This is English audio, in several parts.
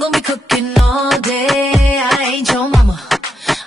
Gonna be cooking all day. I ain't your mama.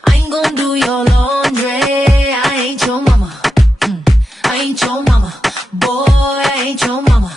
I ain't gonna do your laundry. I ain't your mama. Mm. I ain't your mama. Boy, I ain't your mama.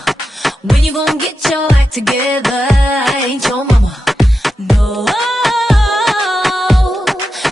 When you gonna get your act together? I ain't your mama. No,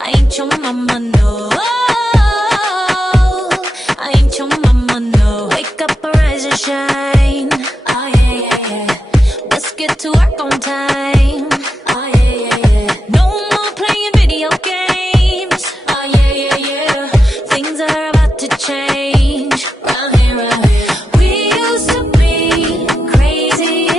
I ain't your mama. No, I ain't your mama. No, wake up, arise and shine. Oh yeah, yeah, yeah. Let's get to work on time.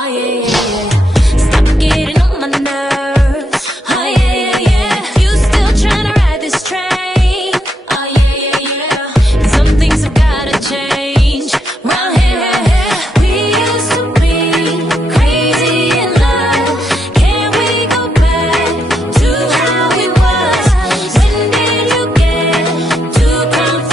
dying.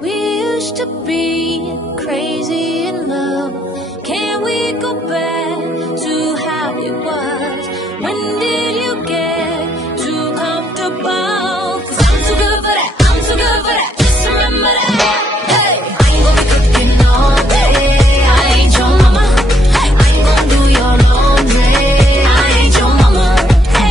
We used to be crazy in love. Can we go back?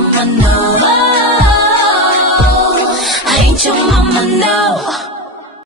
mama know. I ain't your mama know.